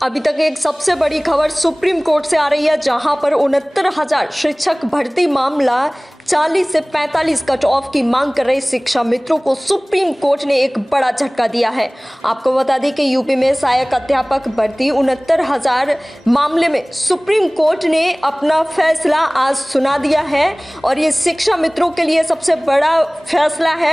अभी तक एक सबसे बड़ी खबर सुप्रीम कोर्ट से आ रही है, जहाँ पर उनहत्तर हज़ार शिक्षक भर्ती मामला 40 से 45 कट ऑफ़ की मांग कर रहे शिक्षा मित्रों को सुप्रीम कोर्ट ने एक बड़ा झटका दिया है। आपको बता दें कि यूपी में सहायक अध्यापक भर्ती उनहत्तर हज़ार मामले में सुप्रीम कोर्ट ने अपना फैसला आज सुना दिया है और ये शिक्षा मित्रों के लिए सबसे बड़ा फैसला है,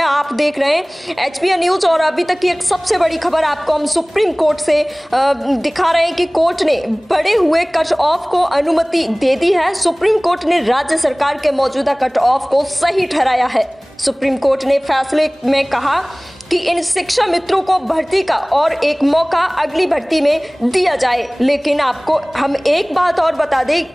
आप देख रहे हैं। एच न्यूज़ और अभी तक की एक सबसे बड़ी खबर आपको हम सुप्रीम कोर्ट से दिखा रहे हैं कि कोर्ट ने बड़े हुए कट ऑफ़ को अनुमति दे दी है। सुप्रीम कोर्ट ने राज्य सरकार के मौजूदा कट ऑफ़ को सही ठहराया है। सुप्रीम कोर्ट ने फैसले में कहा कि इन शिक्षा मित्रों को भर्ती का और एक मौका अगली भर्ती में दिया जाए। लेकिन आपको हम एक बात और बता दें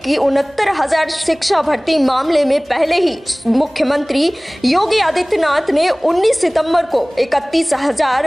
कि उनहत्तर हज़ार शिक्षा भर्ती मामले में पहले ही मुख्यमंत्री योगी आदित्यनाथ ने 19 सितंबर को इकतीस हज़ार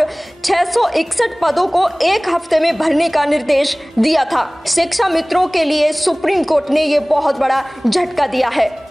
इकसठ पदों को एक हफ़्ते में भरने का निर्देश दिया था। शिक्षा मित्रों के लिए सुप्रीम कोर्ट ने ये बहुत बड़ा झटका दिया है।